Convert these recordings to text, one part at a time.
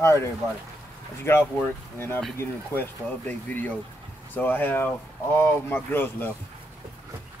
All right, everybody. I just got off work and I've been getting requests for update videos. So I have all my girls left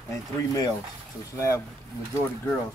and three males. So since I have majority girls,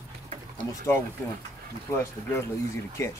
I'm gonna start with them. And plus, the girls are easy to catch.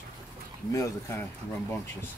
The males are kind of rambunctious.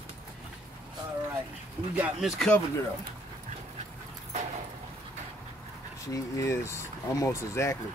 All right, we got Miss Cover Girl. She is almost exactly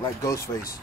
like Ghostface.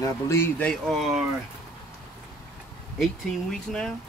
And I believe they are 18 weeks now.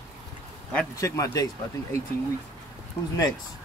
I have to check my dates, but I think 18 weeks. Who's next?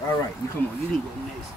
All right, you come on, you can go next.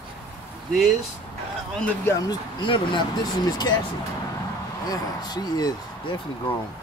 This, I don't know if you got Miss, remember now, but this is Miss Cassie. Yeah, she is definitely grown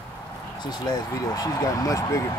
since last video. She's gotten much bigger.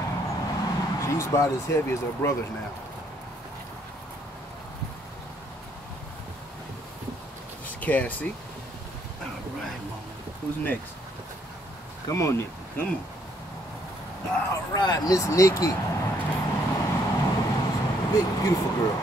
She's about as heavy as her brothers now. This is Cassie. All right, mama. Who's next? Come on, Nikki. Come on. All right, Miss Nikki. Big, beautiful girl.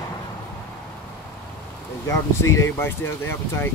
As y'all can see, everybody still has the appetite.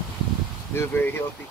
Still very healthy.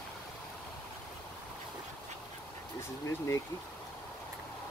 This is Miss Nikki.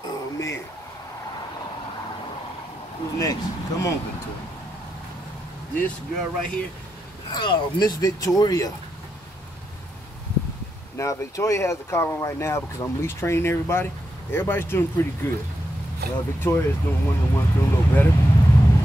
Oh, man. Who's next? Come on, Victoria. This girl right here. Oh, Miss Victoria. Now, Victoria has the collar on right now because I'm least training everybody. Everybody's doing pretty good. Uh, Victoria is doing one on one, doing a little better.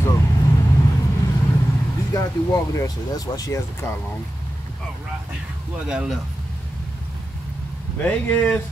So, these guys do walking there, so that's why she has the collar on. All right. What I got left? Vegas.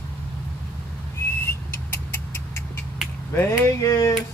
Vegas.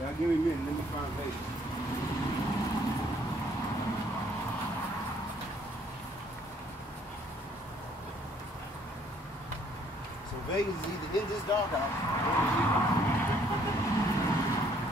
Y'all give me a minute. Let me find Vegas. So Vegas is either in this doghouse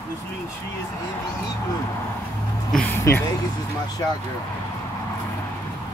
Which means she is in the igloo. Vegas is my shot girl.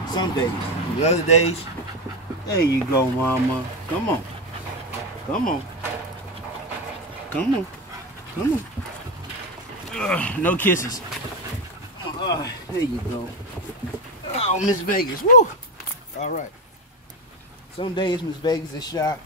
Some days. The other days, there you go, mama. Come on. Come on. Come on. Come on. Ugh, no kisses. Uh, there you go. Oh, Miss Vegas. Woo! All right. Some days Miss Vegas is shy.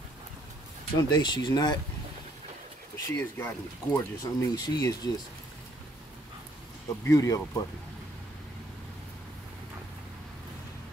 Some days she's not. But she has gotten gorgeous. I mean, she is just a beauty of a puppy.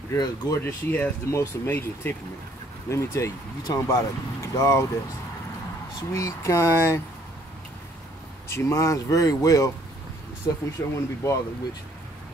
Girl gorgeous. She has the most amazing temperament. Let me tell you, you talking about a dog that's sweet, kind. She minds very well, when she don't want to be bothered, which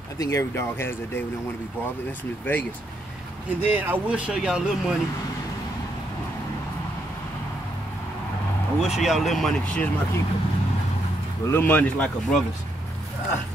I think every dog has that day when they don't want to be bothered. That's Miss Vegas. And then I will show y'all a little money. I will show y'all a little money because she's my keeper. But little money is like a brother's. Ah,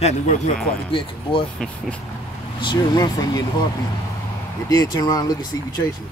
had to work real quite a bit, boy. She'll run from you in a heartbeat. You did turn around and look and see you chasing.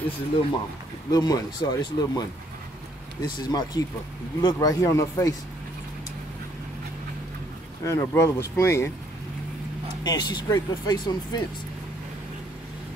This is little mama. Little money. Sorry, this is little money. This is my keeper. If you look right here on her face. And her brother was playing. And she scraped her face on the fence.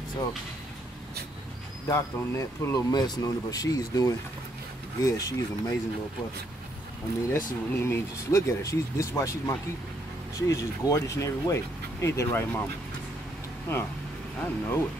So, doctor on that, put a little medicine on it, but she's doing good. She is amazing little puppy. I mean, that's I mean, just look at her. She's this is why she's my keeper. She is just gorgeous in every way. Ain't that right, mama? Huh? I know it.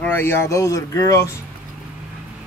All right, y'all. Those are the girls.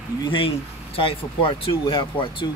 You hang tight for part two, we'll have part two.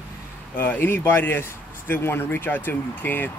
Uh, anybody that's still want to reach out to me, you can.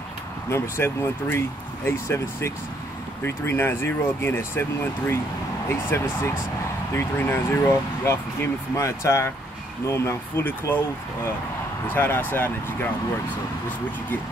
Number 713-876-3390. Again, that's 713-876-3390. Y'all forgive me for my attire. Normally I'm fully clothed. Uh, it's hot outside and you got off work, so this is what you get.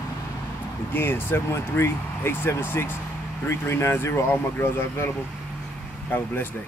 Again, 713-876-3390. All my girls are available. Have a blessed day.